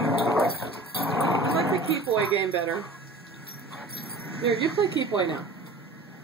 I like the keep away game better. Here, you play keep away now.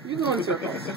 You go in circles.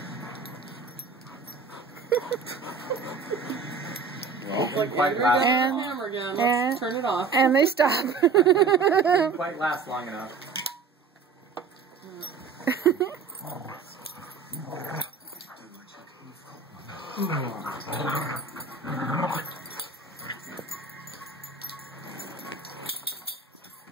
Well, Like quite last, And- hammer again. Let's and- turn it off. And they stop. quite last long enough.